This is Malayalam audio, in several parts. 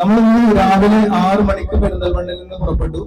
നമ്മൾ ഇന്ന് രാവിലെ ആറ് മണിക്ക് പെരിന്തൽമണ്ണിൽ നിന്ന് പുറപ്പെട്ടു.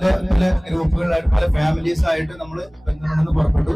പല ഗ്രൂപ്പുകളായിട്ട് പല ഫാമിലീസ് ആയിട്ട് നമ്മൾ പെരിന്തൽമണ്ണിൽ നിന്ന് പുറപ്പെട്ടു.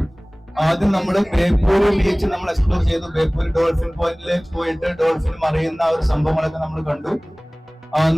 ആദ്യം നമ്മൾ ബേപ്പൂര് ബീച്ച് നമ്മൾ എക്സ്പ്ലോർ ചെയ്തു. ബേപ്പൂർ ഡോൾഫിൻ പോയിന്റിലേക്ക് പോയിട്ട് ഡോൾഫിൻ മറിയുന്ന ഒരു സംഭവങ്ങളൊക്കെ നമ്മൾ കണ്ടു.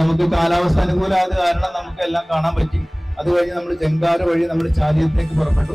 നമുക്ക് കാലാവസ്ഥ അനുകൂലമായത് കാരണം നമുക്ക് എല്ലാം കാണാൻ പറ്റി. അത് കഴിഞ്ഞ് നമ്മൾ ജംഗാര വഴി നമ്മൾ ചാലിയത്തേക്ക് പുറപ്പെട്ടു.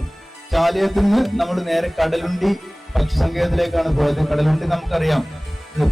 ചാലിയത്തിൽ നിന്ന് നമ്മൾ നേരെ കടലുണ്ടി പക്ഷി സങ്കേതത്തിലേക്കാണ് പോയത്. കടലുണ്ടി നമുക്കറിയാം.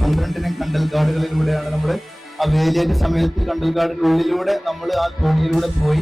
പന്ത്രണ്ടിന് കണ്ടൽ കണ്ടൽക്കാടുകളിലൂടെയാണ് നമ്മൾ ആ വേലിയേറ്റ സമയത്ത് കണ്ടൽക്കാടിനുള്ളിലൂടെ നമ്മൾ ആ തോണിയിലൂടെ പോയി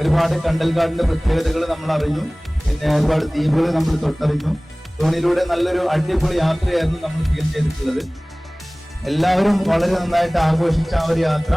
ഒരുപാട് കണ്ടൽക്കാടിന്റെ പ്രത്യേകതകൾ നമ്മൾ അറിഞ്ഞു പിന്നെ ഒരുപാട് ദ്വീപുകൾ നമ്മൾ തൊട്ടറിഞ്ഞു. തോണിയിലൂടെ നല്ലൊരു അടിപൊളി യാത്രയായിരുന്നു നമ്മൾ ഫീൽ ചെയ്തിട്ടുള്ളത്. എല്ലാവരും വളരെ നന്നായിട്ട് ആഘോഷിച്ച ആ ഒരു യാത്ര.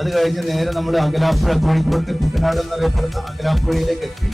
അത് കഴിഞ്ഞ് നേരെ നമ്മൾ അകലാപ്പുഴ കോഴിക്കോട് കുട്ടനാട് എന്നറിയപ്പെടുന്ന അകലാപ്പുഴയിലേക്ക് എത്തി.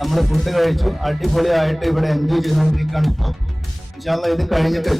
നമ്മൾ ഫുഡ് കഴിച്ചു. അടിപൊളിയായിട്ട് ഇവിടെ എൻജോയ് ചെയ്തുകൊണ്ടിരിക്കുകയാണ് ഇൻഷാല്ല ഇത് കഴിഞ്ഞിട്ട്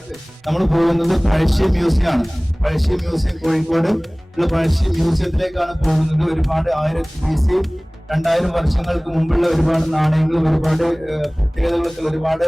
നമ്മൾ പോകുന്നത് പഴശ്ശി മ്യൂസിയം ആണ്. പഴശ്ശി മ്യൂസിയം കോഴിക്കോട്. ഉള്ള പഴശ്ശി മ്യൂസിയത്തിലേക്കാണ് പോകുന്നത്. ഒരുപാട് ആയിരത്തി ബി സി രണ്ടായിരം വർഷങ്ങൾക്ക് മുമ്പുള്ള ഒരുപാട് നാണയങ്ങളും ഒരുപാട് പ്രത്യേകതകളൊക്കെ ഒരുപാട്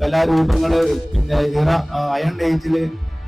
കലാരൂപങ്ങൾ പിന്നെ ഇറ അയൺ ഏജിൽ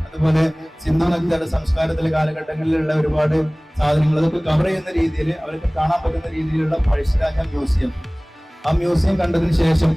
അതുപോലെ സിന്ധു നദിയുടെ സംസ്കാരത്തിലെ കാലഘട്ടങ്ങളിലുള്ള ഒരുപാട് സാധനങ്ങൾ അതൊക്കെ കവർ ചെയ്യുന്ന രീതിയിൽ അവർക്ക് കാണാൻ പറ്റുന്ന രീതിയിലുള്ള പഴശ്ശിരാജ മ്യൂസിയം. ആ മ്യൂസിയം കണ്ടതിന് ശേഷം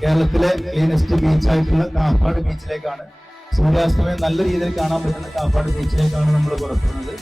കേരളത്തിലെ ക്ലീനസ്റ്റ് ബീച്ച് ആയിട്ടുള്ള കാപ്പാട് ബീച്ചിലേക്കാണ് സൂര്യാസ്തമയം നല്ല രീതിയിൽ കാണാൻ പറ്റുന്ന കാപ്പാട് ബീച്ചിലേക്കാണ് നമ്മൾ പുറപ്പെടുന്നത്.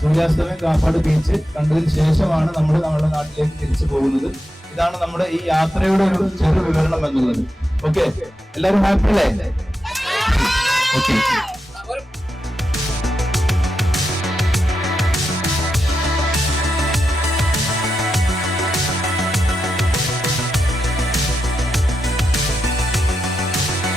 സൂര്യാസ്തമയം കാപ്പാട് ബീച്ച് കണ്ടതിന് ശേഷമാണ് നമ്മൾ നമ്മുടെ നാട്ടിലേക്ക് തിരിച്ചു പോകുന്നത്. ഇതാണ് നമ്മുടെ ഈ യാത്രയുടെ ഒരു ചെറു വിവരണം എന്നുള്ളത്. ഓക്കെ എല്ലാവരും ഹാപ്പി അല്ലേ? ഓക്കെ